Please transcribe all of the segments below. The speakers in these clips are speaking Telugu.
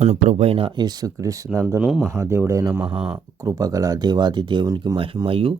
మన ప్రభైన యేసుక్రీస్తునందును మహాదేవుడైన మహా కృపగల దేవాది దేవునికి మహిమయు.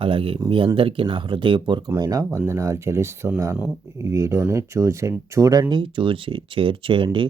అలాగే మీ అందరికీ నా హృదయపూర్వకమైన వందనాలు చెల్లిస్తున్నాను. ఈ వీడియోని చూసి చూడండి చూసి షేర్ చేయండి.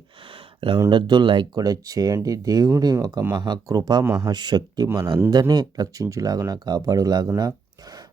అలా ఉండొద్దు లైక్ కూడా చేయండి. దేవుడి ఒక మహాకృప మహాశక్తి మనందరినీ రక్షించులాగున కాపాడులాగున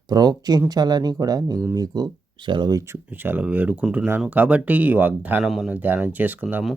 ప్రోత్సహించాలని కూడా నేను మీకు సెలవు ఇచ్చు సెలవు వేడుకుంటున్నాను. కాబట్టి ఈ వాగ్దానం మనం ధ్యానం చేసుకుందాము.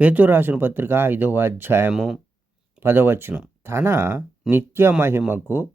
పేతురు రాసిన పత్రిక ఐదవ అధ్యాయము పదవచనం. తన నిత్య మహిమకు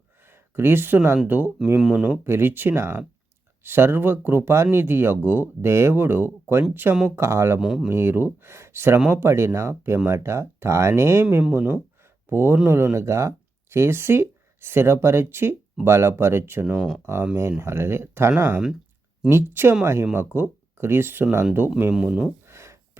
క్రీస్తునందు మిమ్మును పిలిచిన సర్వకృపానిధియగు దేవుడు కొంచెము కాలము మీరు శ్రమపడిన పిమ్మట తానే మిమ్మును పూర్ణులనుగా చేసి స్థిరపరచి బలపరచును. ఆమెన్. హలే తన నిత్య మహిమకు క్రీస్తునందు మిమ్మును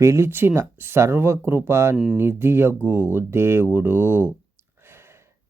పిలిచిన సర్వకృపా నిధియగు దేవుడు.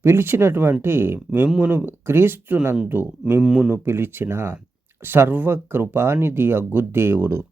పిలిచినటువంటి మిమ్మును క్రీస్తునందు మిమ్మును పిలిచిన సర్వకృపానిధి అగు దేవుడు.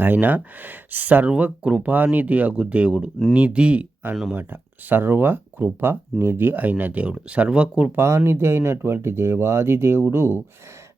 ఆయన సర్వకృపానిధి అగు దేవుడు. నిధి అన్నమాట. సర్వకృప నిధి అయిన దేవుడు. సర్వకృపానిధి అయినటువంటి దేవాది దేవుడు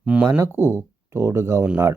మనకు తోడుగా ఉన్నాడు.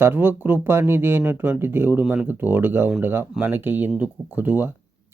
సర్వకృపానిధి అయినటువంటి దేవుడు మనకు తోడుగా ఉండగా మనకి ఎందుకు కుదువ?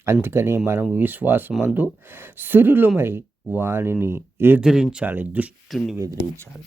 అందుకనే మనం విశ్వాసమందు సిరులమై వానిని ఎదిరించాలి దుష్టుని ఎదిరించాలి.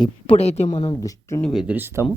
ఎప్పుడైతే మనం దుష్టుని ఎదిరిస్తామో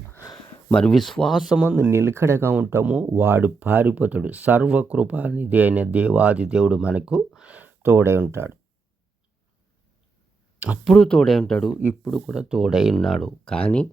మరి విశ్వాసమందు నిలకడగా ఉంటామో వాడు పారిపోతాడు. సర్వకృపానిధి అయిన దేవాది దేవుడు మనకు తోడై ఉంటాడు. అప్పుడు తోడై ఉంటాడు ఇప్పుడు కూడా తోడై ఉన్నాడు. కానీ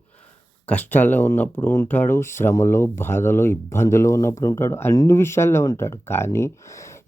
కష్టాల్లో ఉన్నప్పుడు ఉంటాడు శ్రమలో బాధలో ఇబ్బందులు ఉన్నప్పుడు ఉంటాడు అన్ని విషయాల్లో ఉంటాడు. కానీ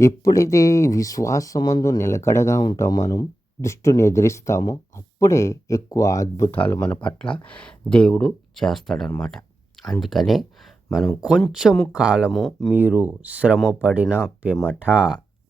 ఎప్పుడైతే విశ్వాసమందు నిలకడగా ఉంటాం మనం దుష్టుని ఎదిరిస్తామో అప్పుడే ఎక్కువ అద్భుతాలు మన పట్ల దేవుడు చేస్తాడనమాట. అందుకనే మనం కొంచెము కాలము మీరు శ్రమ పడిన పిమట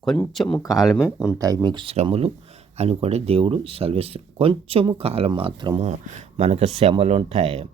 కొంచెము కాలమే ఉంటాయి మీకు శ్రమలు. అని కూడా దేవుడు సెలవిస్తాడు కొంచెము కాలం మాత్రము మనకు శ్రమలు ఉంటాయి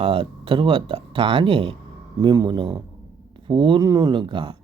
ఆ తరువాత తానే మిమ్మను పూర్ణులుగా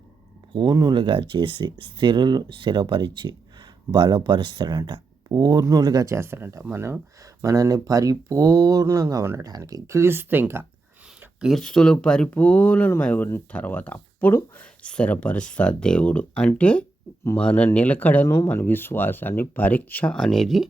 పూర్ణులుగా చేసి స్థిరలు స్థిరపరిచి బలపరుస్తాడంట. పూర్ణులుగా చేస్తాడంట. మనం మనల్ని పరిపూర్ణంగా ఉండటానికి క్రీస్తు ఇంకా క్రీస్తులు పరిపూర్ణమై ఉన్న తర్వాత అప్పుడు స్థిరపరుస్తా దేవుడు. అంటే మన నిలకడను మన విశ్వాసాన్ని పరీక్ష అనేది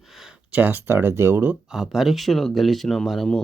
చేస్తాడు దేవుడు. ఆ పరీక్షలో గెలిచిన మనము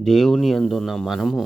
దేవుని అందున్న మనము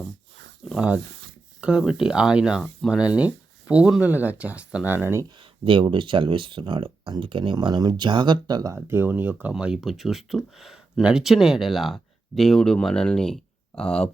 కాబట్టి ఆయన మనల్ని పూర్ణులుగా చేస్తున్నానని దేవుడు చదివిస్తున్నాడు అందుకనే మనం జాగ్రత్తగా దేవుని యొక్క వైపు చూస్తూ నడిచిన ఎడల దేవుడు మనల్ని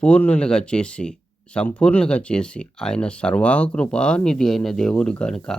పూర్ణులుగా చేసి సంపూర్ణంగా చేసి ఆయన సర్వాకృపానిధి అయిన దేవుడు కనుక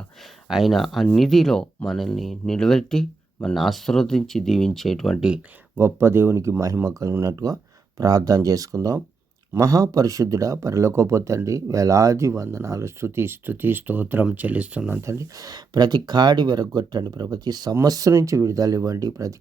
ఆయన ఆ నిధిలో మనల్ని నిలబెట్టి మన ఆశ్రవదించి దీవించేటువంటి గొప్ప దేవునికి మహిమ కలిగినట్టుగా ప్రార్థన చేసుకుందాం. మహాపరిశుద్ధుడ పరలోకపు తండ్రి వేలాది వందనాలు స్థుతి స్థుతి స్తోత్రం చెల్లిస్తున్నాం తండ్రి. ప్రతి కాడి వెరగొట్టండి ప్రతి సమస్య నుంచి విడుదల ఇవ్వండి. ప్రతి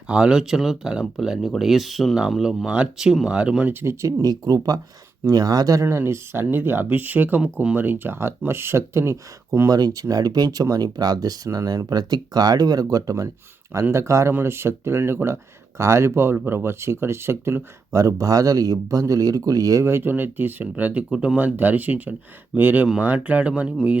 ఆలోచనలు తలంపులన్నీ కూడా ఇస్తున్నాములో మార్చి మారు మనిషినిచ్చి నీ కృప నీ ఆదరణ నీ సన్నిధి అభిషేకం కుమ్మరించి ఆత్మశక్తిని కుమ్మరించి నడిపించమని ప్రార్థిస్తున్నాను. నేను ప్రతి కాడి వెరగొట్టమని అంధకారముల శక్తులన్నీ కూడా కాలిపోవాలి ప్రభా. చీకటి శక్తులు వారి బాధలు ఇబ్బందులు ఇరుకులు ఏవైతేనే తీసుకోండి ప్రతి కుటుంబాన్ని దర్శించండి. మీరే మాట్లాడమని మీ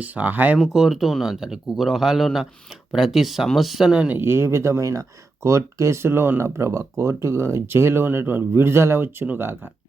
సహాయం కోరుతూ ఉన్నాను. తన గృహాల్లో ఉన్న ప్రతి సమస్యను ఏ విధమైన కోర్టు కేసులో ఉన్న ప్రభా కోర్టు జైల్లో ఉన్నటువంటి విడుదల వచ్చును కాక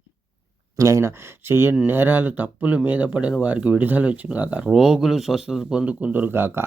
ఆయన చెయ్యని నేరాలు తప్పులు మీద పడిన వారికి విడుదల వచ్చిన కాక రోగులు స్వస్థత పొందుకుందరు కాక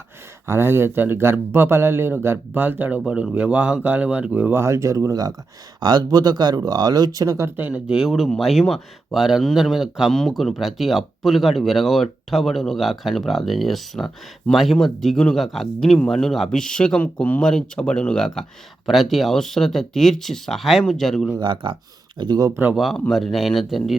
అలాగే తండ్రి గర్భఫలం లేని గర్భాలు తడబడును వివాహం కాని వారికి వివాహాలు జరుగును కాక అద్భుతకారుడు ఆలోచనకర్త అయిన దేవుడు మహిమ వారందరి మీద కమ్ముకుని. ప్రతి అప్పులు కాడి విరగొట్టబడును కాక అని ప్రార్థన చేస్తున్నాను. మహిమ దిగును కాక అగ్ని మన్నును అభిషేకం కుమ్మరించబడును గాక. ప్రతి అవసరత తీర్చి సహాయం జరుగును గాక. అదిగో ప్రభా మరి నాయన తండ్రి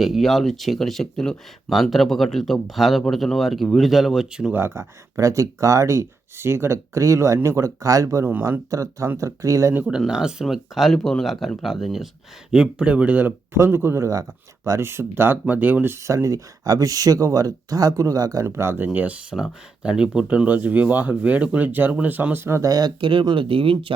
దెయ్యాలు చీకటి శక్తులు మంత్రపకట్లతో బాధపడుతున్న వారికి విడుదల వచ్చును గాక. ప్రతి కాడి చీకటి క్రియలు అన్నీ కూడా కాలిపోను. మంత్ర తంత్ర క్రియలన్నీ కూడా నాశనమై కాలిపోను కాక అని ప్రార్థన చేస్తాను. ఇప్పుడే విడుదల పొందుకుందరు కాక పరిశుద్ధాత్మ దేవుని సన్నిధి అభిషేకం వారు తాకును కాక అని ప్రార్థన చేస్తున్నాం. తండ్రి పుట్టినరోజు వివాహ వేడుకలు జరుపుని సంవత్సరం దయా కిరీములు దీవించి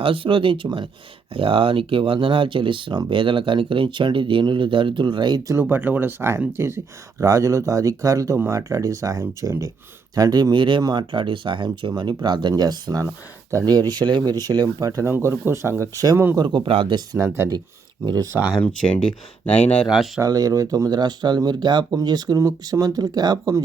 ఆశీర్వదించమని. అయానికి వందనాలు చెల్లిస్తున్నాం. పేదలకు అనుకరించండి. దీనులు దరిద్రులు రైతులు పట్ల కూడా సహాయం చేసి రాజులతో అధికారులతో మాట్లాడి సహాయం చేయండి. తండ్రి మీరే మాట్లాడి సహాయం చేయమని ప్రార్థన చేస్తున్నాను. తండ్రి ఎరుషలేం ఎరుషలేం పట్టణం కొరకు సంఘక్షేమం కొరకు ప్రార్థిస్తున్నాను తండ్రి. మీరు సహాయం చేయండి. నైనా రాష్ట్రాల్లో ఇరవై తొమ్మిది రాష్ట్రాలు మీరు జ్ఞాపకం చేసుకుని ముఖ్యమంత్రులు జ్ఞాపకం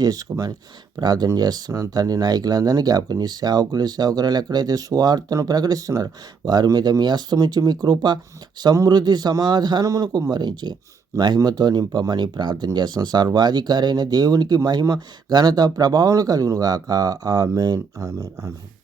చేసుకోమని ప్రార్థన చేస్తున్నాను తండ్రి. నాయకులందరినీ జ్ఞాపకం నీ సేవకులు సేవకురాలు ఎక్కడైతే సువార్తను ప్రకటిస్తున్నారో వారి మీద మీ అస్తమించి మీ కృప సమృద్ధి సమాధానమును కుమ్మరించి మహిమతో నింపమని ప్రార్థన చేస్తాం. సర్వాధికారైన దేవునికి మహిమ ఘనత ప్రభావం కలుగునుగాక. Amen amen amen.